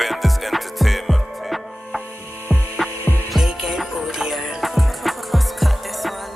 Defenders Entertainment. Play game audio. Cut this one.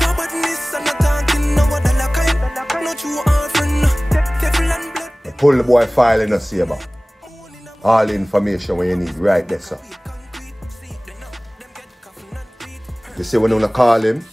No badness, I'm not talking no other like kind. No true orphan, devil and blood. Pull the boy file in the saber. All the information when you need right there, sir. You see when you call him,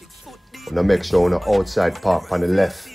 you make sure you outside park on the left.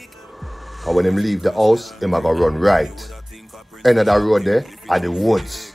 And when him leave the house, him I a go run right. End of the road there are the woods.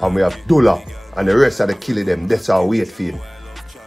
And we have Dullah and the rest of the killing them. That's our wait for him.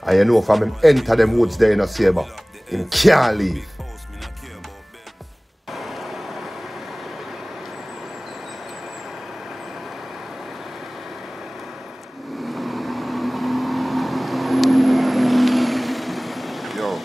And you know from him enter them woods there in a saber, him can't leave. Yo.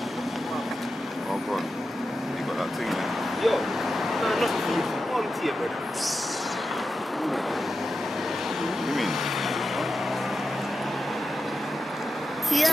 Oh, God. You got that thing there? Yo, nah, not beef. One tier, brother. You mean? Yo,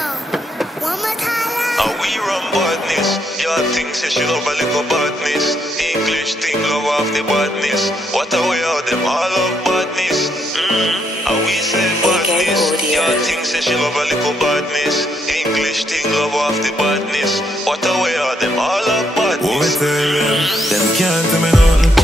one more time. Uh, we run badness. Y'all think say she love a little badness. English thing love off the badness. What a way out them all love badness. Mm. And we say badness. audio. Y'all think say she love a little badness. English thing love off the badness. What a way out them all love What we badness. tell them? Them can't tell me nothing.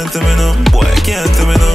Can't tell me nothing. Boy, can't tell me no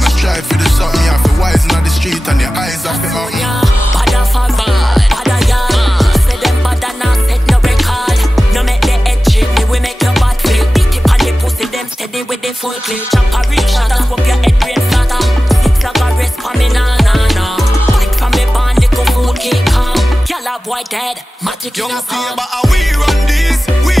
the full clip. Chop a reach shot, and swap your head brain flatter. Six like a rest for me, nah nah nah. Fight from me band, little food keep calm. Yalla boy dead, in a palm. but uh, we run this, we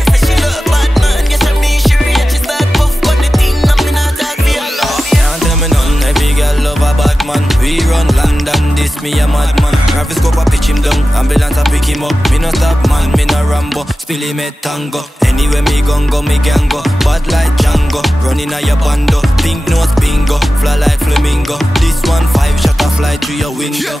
We run London, this me a madman. Travis scope a pitch him down, ambulance a pick him up. Me no stop man, me no Rambo, still he me tango. Anywhere me gon' go, me gang go. Bad like Django, running a your bando. Pink nose bingo, fly like flamingo. This one five shot a fly through your window.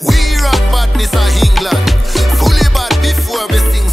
We rock badness a England. Fully bad before we sing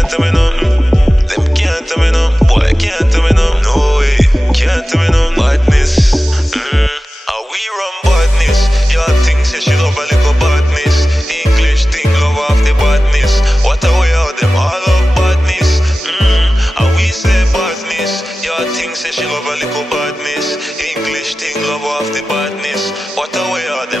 She love a little badness. English thing love off the badness. What a way are them